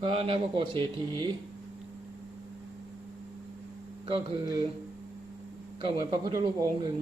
พระนวโกฏเศรษฐี ก็คือก็เหมือนพระพุทธรูปองค์หนึ่ง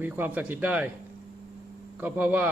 มีความศักดิ์สิทธิ์ได้ ก็เพราะว่า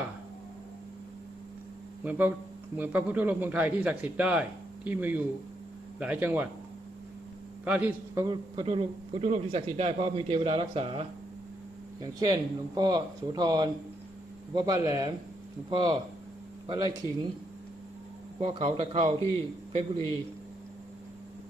เหมือนพระเหมือนพระพุทธรูปเมืองไทยที่ศักดิ์สิทธิ์ได้ที่มีอยู่หลายจังหวัด พระที่พระพุทธรูปพุทธรูปที่ศักดิ์สิทธิ์ได้เพราะมีเทวดารักษา อย่างเช่น หลวงพ่อโสธรหลวงพ่อบ้านแหลมหลวงพ่อ วัดไร่ขิงวงพ่อเขาตะเคราที่เพชรบุรี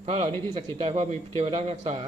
พระเหล่านี้ที่ศักดิ์สิทธิ์ได้เพราะมีเทวดารักษา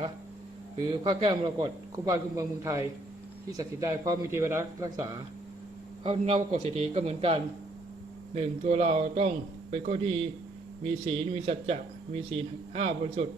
หรือพระแก้วมรกตคู่บ้านคู่เมืองเมืองไทย ที่ศักดิ์สิทธิ์ได้เพราะมีเทวดารักษาพระนวโกฏเศรษฐีก็เหมือนกันหนึ่งตัวเราต้องเป็นคนที่มีศีลมีสัจจะมีศีลห้าบริสุทธิ์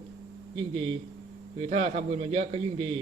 ยิ่งดี หรือถ้าทำบุญมาเยอะก็ยิ่งดี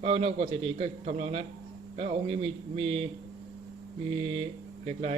พระนวโกฏเศรษฐีก็ทำนองนั้นแล้วองค์นี้มีมีมีเหล็กไหล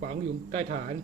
ฝังอยู่ใต้ฐาน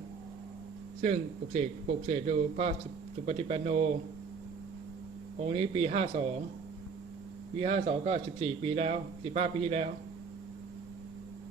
ซึ่งปลุกเสกปลุกเสกโดยพระสุปฏิปันโน องค์นี้ปีห้าสองปีห้าสองก็สิบสี่ปีแล้วสิบห้าปีที่แล้ว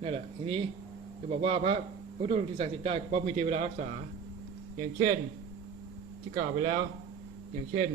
นั่นแหละทีนี้จะบอกว่าพระพุทธรูปที่ศักดิ์สิทธิ์ได้เพราะมีเทวดารักษา อย่างเช่นที่กล่าวไปแล้ว อย่างเช่น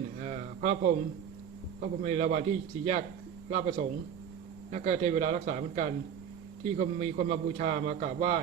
พระพรหมพระพรหมในระหว่างที่สี่แยกราชประสงค์นั่นก็เทวดารักษาเหมือนกัน ที่คนมีคนมาบูชามากราบไหว้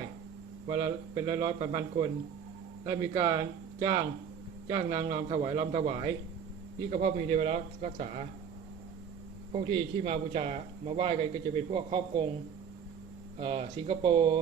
วันละเป็นร้อยร้อยพันพันคน และมีการจ้างจ้างนางรำถวายรำถวาย นี่ก็เพราะมีเทวดารักษา พวกที่ที่มาบูชามาไหว้กันก็จะเป็นพวกฮ่องกงสิงคโปร์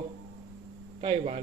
ไต้หวัน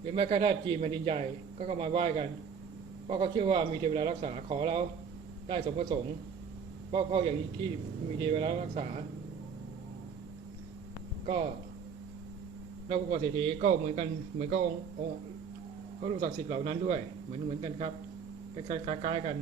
หรือแม้กระทั่งจีนแผ่นดินใหญ่ก็ก็มาไหว้กัน เพราะเขาเชื่อว่ามีเทวดารักษาขอแล้วได้สมประสงค์เพราะเขาอย่างที่มีเทวดารักษา ก็ แล้วพระเศรษฐีก็เหมือนกันเหมือนกับองค์องค์พระรูปศักดิ์สิทธิ์เหล่านั้นด้วย เหมือนเหมือนกันครับคล้ายๆกัน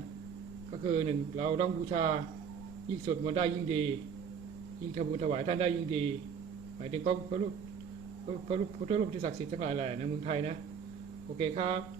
ก็คือหนึ่งเราต้องบูชายิ่งสวดมนต์ได้ยิ่งดี ยิ่งทำบุญถวายท่านได้ยิ่งดี หมายถึงพระพระรูปพระพระรูปพุทธรูปที่ศักดิ์สิทธิ์ทั้งหลายแหล่ในเมืองไทยนะ โอเคครับ